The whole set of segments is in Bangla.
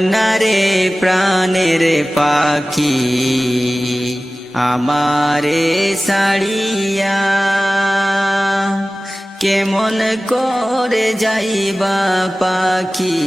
নারে প্রাণের পাখি, আমারে সাড়িয়া কেমন করে যাইবা পাখি,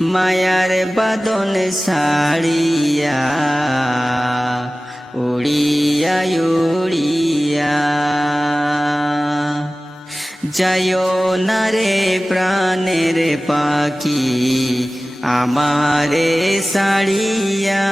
মায়ার বাদন সাড়িয়া উড়িয়া উড়িয়া। যায়ও না রে প্রাণের পাখি আমারে সাড়িয়া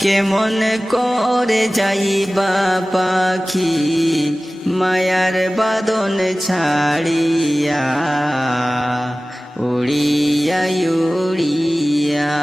কেমন করে যাইবা পাখি, মায়ার বাদন ছাড়িয়া, উড়িয়া উড়িয়া।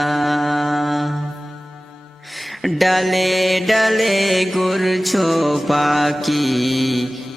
ডালে ডালে ঘুরছো পাখি,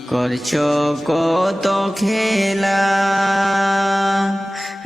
করছ কত খেলা।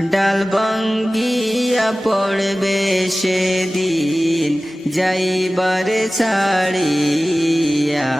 ডাল বঙ্গিয়া পড়বে সেদিন, যাইবারে ছাড়িয়া,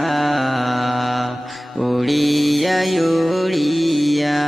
উড়িয়া উড়িয়া।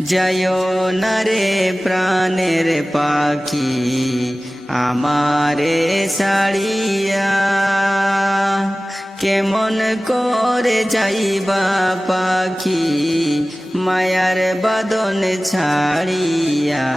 যায়ও না রে প্রাণের পাখি, আমারে সাড়িয়া কেমন করে যাইবা পাখি মায়ার বাদন ছাড়িয়া,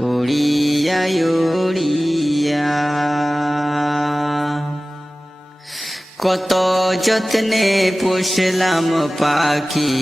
উড়িয়া উড়িয়া। কত যত্নে পুষলাম পাখি,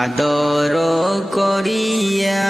আদর করিয়া।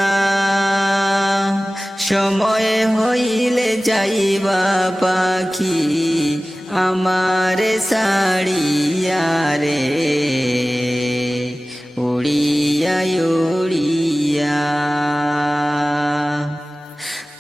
সময় হইলে যাইবা পাখি, আমার সাড়িয়া রে।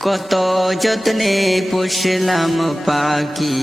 কত যত্নে পুষলাম পাখি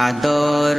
আদর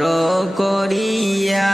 করিয়া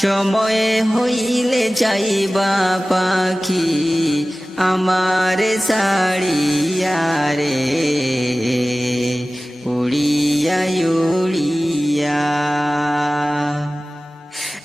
সময় হইলে যাইবা পাখি আমার সাড়িয়া রে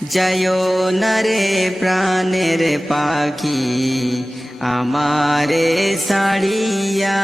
যায়ও না রে প্রাণের পাখি আমারে সাড়িয়া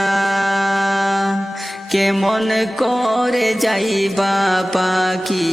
কেমন করে যাইবা পাখি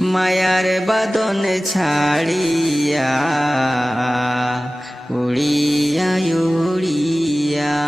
মায়ার বাদন ছাড়িয়া। উড়িয়া উড়িয়া।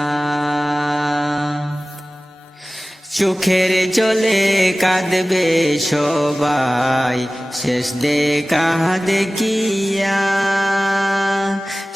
চোখের জলে কাঁদবে সবাই। শেষ দেখা দেখিয়া,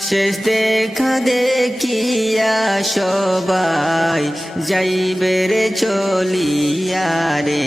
শেষ দেখা দেখিয়া সবাই যাইবে রে চলিয়া রে।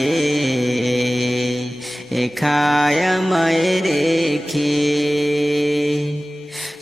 এখায় আমায় রেখে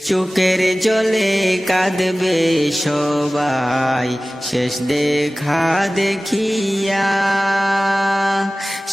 চোখের জলে কাঁদবে সবাই। শেষ দেখা দেখিয়া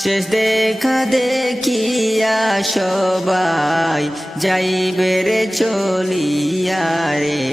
শেষ দেখা দেখিয়া সবাই যাইবে রে চলিয়া রে।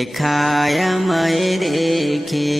এখায় আমায় রেখে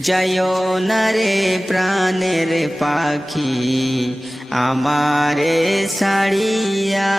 যায়ও না রে প্রাণের পাখি আমারে সাড়িয়া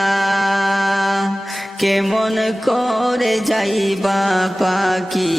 কেমন করে যাইবা পাখি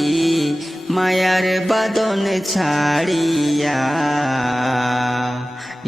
মায়ার বাদন ছাড়িয়া,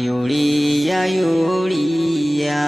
ইউড়িয়া উড়িয়া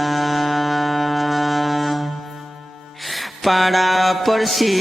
পাড়া পড়শি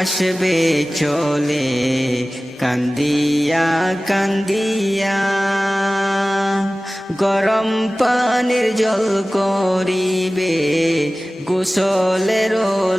আসবে চলে, কান্দিয়া কান্দিয়া। গরম পানির জল করিবে গোসলের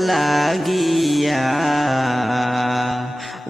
লাগিয়া।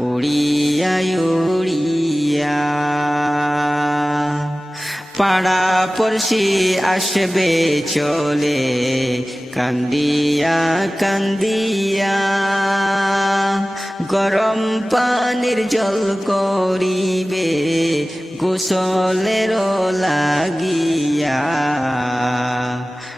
উড়িয়া উড়িয়া। পাড়া পড়শি আসবে চলে, কান্দিয়া কান্দিয়া। গরম পানির জল করিবে গোসলের লাগিয়া।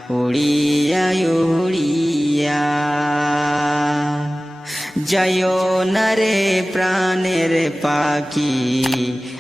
উড়িয়া উড়িয়া। যায়ও না রে প্রাণের পাখি,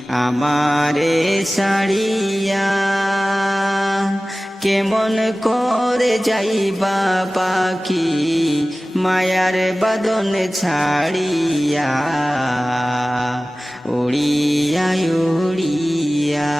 আমারে সাড়িয়া কেমন করে যাইবা পাখি, মায়ার বাদন ছাড়িয়া। উড়িয়া উড়িয়া।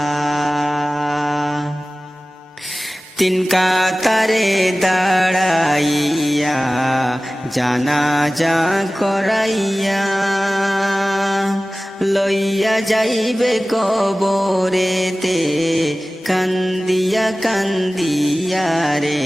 তিন কাতারে দাঁড়াইয়া জানা যা করাইয়া লইয়া যাইবে কবরেতে, কান্দিয়া কান্দিয়া রে,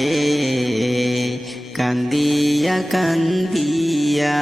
কান্দিয়া কান্দিয়া।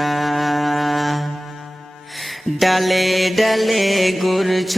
ডালে ডালে গুরছ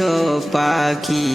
পাখি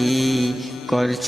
করছ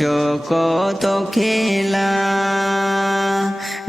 কত খেলা?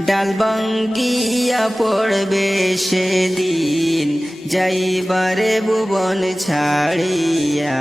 ডাল বাঙ্গিয়া পড়বে সেদিন, যাইবারে ভুবন ছাড়িয়া,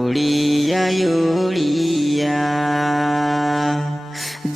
উড়িয়া উড়িয়া।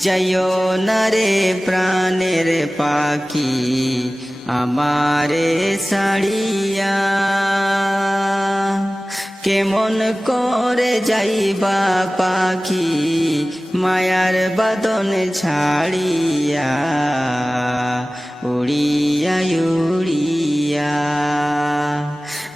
যাইও না রে প্রাণের পাখি, আমারে সাড়িয়া কেমন করে যাইবা পাখি মায়ার বাদন ছাড়িয়া উড়িয়া উড়িয়া।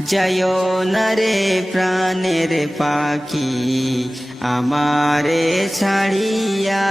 যায় না রে প্রাণের পাখি আমারে ছাড়িয়া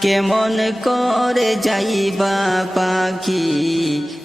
কেমন করে যাইবা পাখি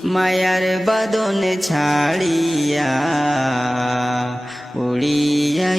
মায়ার বাদন ছাড়িয়া উড়িয়া